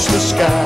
touch the sky.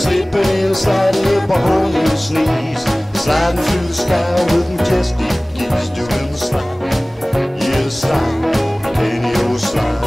Slipping sleeping, sliding up on your sneeze, sliding through the sky with majestic ease, doing the slide, yeah, the slide, any old slide.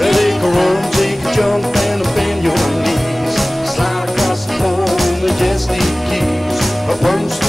Take a run, take a jump, and bend your knees, slide across the floor, majestic ease,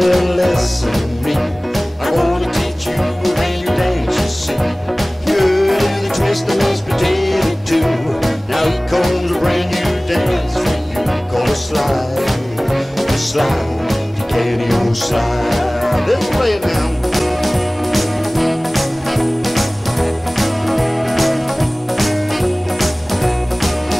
Listen, me. I wanna teach you the way you dance, you see. You're the twist and the potato too. Now he comes a brand new dance for you. Call a slide, slide, you can't even slide. Let's play it now.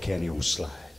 can't slide.